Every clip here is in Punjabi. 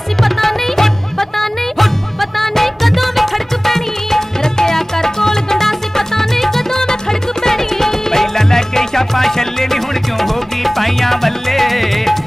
ਕੋਲ ਪਤਾ ਨਹੀਂ ਪਤਾ ਨਹੀਂ ਪਤਾ ਨਹੀਂ ਕਦੋਂ ਮੈਂ ਖੜਕ ਪੈਣੀ। ਰੱਖਿਆ ਕਰ ਕੋਲ ਗੰਡਾਸੀ ਪਤਾ ਨਹੀਂ ਕਦੋਂ ਮੈਂ ਖੜਕ ਪੈਣੀ। ਪਹਿਲਾਂ ਲੈ ਕੇ ਛਾਪਾਂ ਛੱਲੇ ਨਹੀਂ ਹੁਣ ਕਿਉਂ ਹੋ ਗਈ ਪਾਈਆਂ ਬੱਲੇ?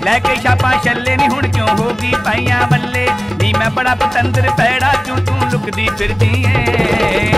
ਲੈ ਕੇ ਛਾਪਾਂ ਛੱਲੇ ਨਹੀਂ ਹੁਣ ਕਿਉਂ ਹੋ ਗਈ ਪਾਈਆਂ ਬੱਲੇ? ਨੀ ਮੈਂ ਬੜਾ ਪਤੰਦਰ, ਪੈੜਾ ਕਿਉਂ ਤੂੰ ਲੁਕਦੀ ਫਿਰਦੀ ਏ?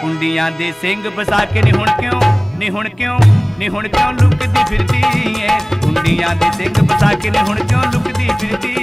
ਕੁੰਡੀਆਂ ਦੇ ਸਿੰਘ ਬਸਾ ਕੇ ਨਹੀਂ ਹੁਣ ਕਿਉਂ ਨਹੀਂ ਹੁਣ ਕਿਉਂ ਨਹੀਂ ਹੁਣ ਕਿਉਂ ਲੁਕਦੀ ਫਿਰਦੀ ਏ? ਕੁੰਡੀਆਂ ਦੇ ਸਿੰਘ ਬਸਾ ਕੇ ਨਹੀਂ ਹੁਣ ਕਿਉਂ ਲੁਕਦੀ ਫਿਰਦੀ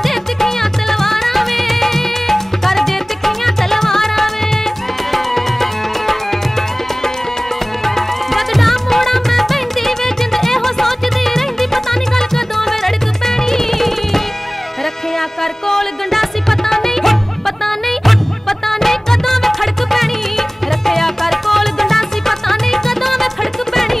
ਰੱਖਿਆ ਕਰ ਕੋਲ ਗੰਡਾਸੀ ਪਤਾ ਨਹੀਂ ਪਤਾ ਨਹੀਂ ਪਤਾ ਨਹੀਂ ਕਦੋਂ ਮੈਂ ਖੜਕ ਪੈਣੀ। ਰੱਖਿਆ ਕਰ ਕੋਲ ਗੰਡਾਸੀ ਪਤਾ ਨਹੀਂ ਕਦੋਂ ਮੈਂ ਖੜਕ ਪੈਣੀ।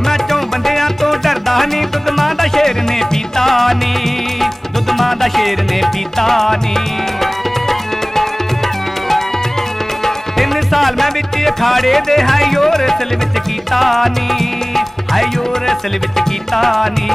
ਮੈਂ ਚੋਂ ਬੰਦਿਆਂ ਤੋਂ ਡਰਦਾ ਨਹੀਂ ਦੁੱਧ ਮਾਂ ਦਾ ਸ਼ੇਰ ਨੇ ਪੀਤਾ ਨੀ ਦੁੱਧ ਮਾਂ ਦਾ ਸ਼ੇਰ ਨੇ ਪੀਤਾ ਨੀ। ਤਿੰਨ ਸਾਲ ਮੈਂ ਵਿੱਚ ਅਖਾੜੇ ਦੇ ਹਾਈ ਹੋਰ ਅਸਲ ਵਿੱਚ ਕੀਤਾ ਨੀ ਹਾਈ ਹੋਰ ਅਸਲ ਵਿੱਚ ਕੀਤਾ ਨੀ।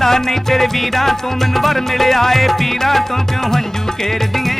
ਮੈਂ ਨਹੀਂ ਤੇਰੇ ਵੀਰਾਂ ਤੋਂ ਮੈਨੂੰ ਵਰ ਮਿਲਿਆ ਏ ਪੀਰਾਂ ਤੋਂ ਕਿਉਂ ਹੰਝੂ ਕੇਰਦੀਆਂ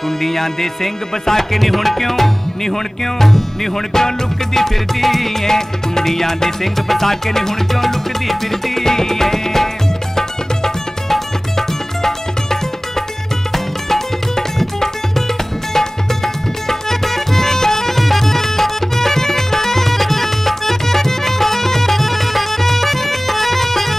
ਕੁੰਡੀਆਂ ਦੇ ਸਿੰਘ ਬਸਾ ਕੇ ਨਹੀਂ ਹੁਣ ਕਿਉਂ ਨਹੀਂ ਹੁਣ ਕਿਉਂ ਨਹੀਂ ਹੁਣ ਕਿਉਂ ਲੁਕਦੀ ਫਿਰਦੀ ਏ? ਕੁੰਡੀਆਂ ਦੇ ਸਿੰਘ ਬਸਾ ਕੇ ਨਹੀਂ ਹੁਣ ਕਿਉਂ ਲੁਕਦੀ ਫਿਰਦੀ ਏ?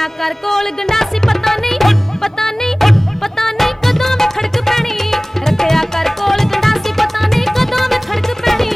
ਰੱਖਿਆ ਕਰ ਕੋਲ ਗੰਡਾਸੀ, ਪਤਾ ਨਹੀਂ ਪਤਾ ਨਹੀਂ ਪਤਾ ਨਹੀਂ ਕਦੋਂ ਮੈਂ ਖੜਕ ਪੈਣੀ। ਰੱਖਿਆ ਕਰ ਕੋਲ ਗੰਡਾਸੀ, ਪਤਾ ਨਹੀਂ ਕਦੋਂ ਮੈਂ ਖੜਕ ਪੈਣੀ।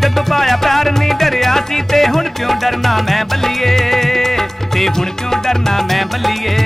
ਜਦੋਂ ਪਾਇਆ ਪਿਆਰ ਨਹੀਂ ਡਰਿਆ ਸੀ, ਤੇ ਹੁਣ ਕਿਉਂ ਡਰਨਾ ਮੈਂ ਬੱਲੀਏ? ਤੇ ਹੁਣ ਕਿਉਂ ਡਰਨਾ ਮੈਂ ਬੱਲੀਏ?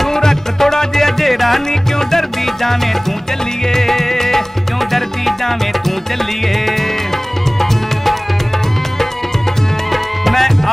ਤੂੰ ਰੱਖ ਥੋੜਾ ਜਿਹਾ ਜੇਰਾ ਨਹੀਂ ਕਿਉਂ ਡਰਦੀ ਜਾਵੇਂ ਤੂੰ ਚੱਲੀਏ? ਕਿਉਂ ਡਰਦੀ ਜਾਵੇਂ ਤੂੰ ਚੱਲੀਏ?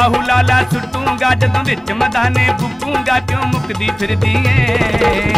ਮੈਂ ਸੁੱਟੂਗਾ, ਜਦੋਂ ਵਿੱਚ ਮਦਾਨੇ ਬੁੱਕੂਗਾ ਕਿਉਂ ਮੁਕਦੀ ਫਿਰਦੀ ਏ?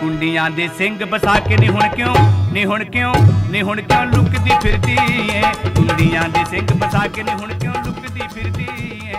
ਕੁੰਡੀਆਂ ਦੇ ਸਿੰਘ ਬਸਾ ਕੇ ਨਹੀਂ ਹੁਣ ਕਿਉਂ ਨਹੀਂ ਹੁਣ ਕਿਉਂ ਨਹੀਂ ਹੁਣ ਕਿਉਂ ਲੁਕਦੀ ਫਿਰਦੀ ਏ? ਕੁੰਡੀਆਂ ਦੇ ਸਿੰਘ ਬਸਾ ਕੇ ਨਹੀਂ ਹੁਣ ਕਿਉਂ ਲੁਕਦੀ ਫਿਰਦੀ ਏ?